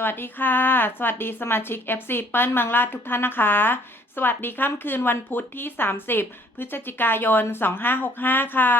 สวัสดีค่ะ สวัสดีสมาชิก FC เปิ้ลมืองราชทุกท่านนะคะ สวัสดีค่ำคืนวันพุธที่ 30 พฤศจิกายน 2565 ค่ะ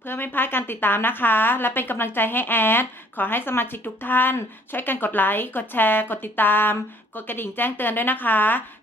เพื่อไม่พลาดการติดตามนะคะ และเป็นกำลังใจให้แอด ขอให้สมาชิกทุกท่าน ช่วยกันกดไลค์ กดแชร์ กดติดตาม กดกระดิ่งแจ้งเตือนด้วยนะคะ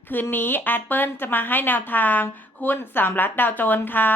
คืนนี้แอดเปิลจะมาให้แนวทาง หุ้นสามรัฐดาวโจนค่ะ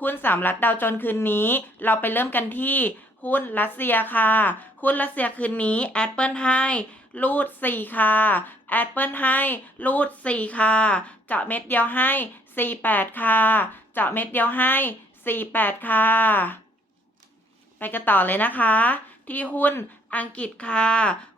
หุ้นสามรัฐดาวโจนคืนนี้ เราไปเริ่มกันที่ หุ้นรัสเซียค่ะหุ้นรัสเซียคืนนี้แอดเปิลให้รูด4ค่ะ แอดเปิลให้รูด4ค่ะ เจาะเม็ดเดียวให้48ค่ะ เจาะเม็ดเดียวให้48ค่ะ ไปกันต่อเลยนะคะ ที่หุ้นอังกฤษค่ะ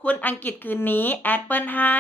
หุ้นอังกฤษคืนนี้แอดเปิลให้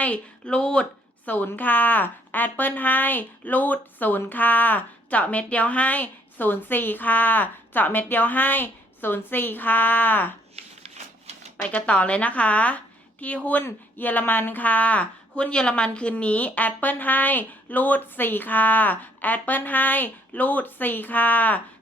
รูด0ค่ะ แอดเปิลให้รูด0ค่ะ เจาะเม็ดเดียวให้04ค่ะ เจาะเม็ดเดียวให้ 04ค่ะ ไปกันต่อเลยนะคะ ที่หุ้นเยอรมันค่ะ หุ้นเยอรมันคืนนี้แอดเปิลให้รูด4ค่ะแอดเปิลให้รูด4ค่ะ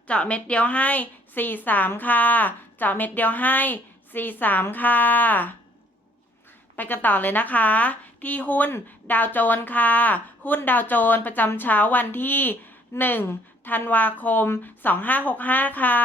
เจาะเม็ดเดียวให้43ค่ะ เจาะเม็ดเดียวให้43ค่ะไปกันต่อเลยนะคะ ที่หุ้นดาวโจนส์ค่ะ หุ้นดาวโจนส์ประจำเช้าวันที่ 1 ธันวาคม 2565 ค่ะ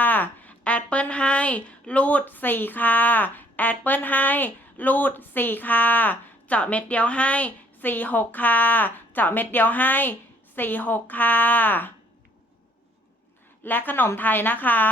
แอดเปิลให้รูด4ค่ะ แอดเปิลให้รูด4ค่ะ เจาะเม็ดเดียวให้46ค่ะ เจาะเม็ดเดียวให้46ค่ะ และขนมไทยนะคะ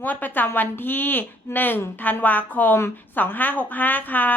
งวดประจำวันที่1ธันวาคม2565ค่ะ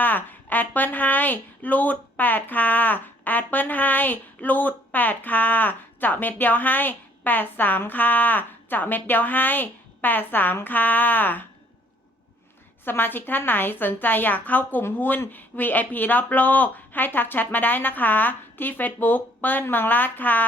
แอดเปิลให้รูด8ค่ะ แอดเปิลให้รูด8ค่ะ เจาะเม็ดเดียวให้83ค่ะ เจาะเม็ดเดียวให้ 83 ค่ะ สมาชิกท่านไหนสนใจอยากเข้ากลุ่มหุ้น VIP รอบโลก ให้ทักแชทมาได้นะคะ ที่ Facebook เปิ้ลเมืองราชค่ะ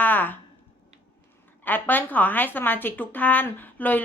แอดเปิลขอให้สมาชิกทุกท่าน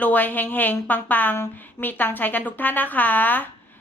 รวยๆเฮงๆ ปังๆ มีตังใช้กันทุกท่านนะคะ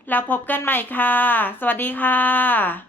แล้วพบกันใหม่ค่ะ สวัสดีค่ะ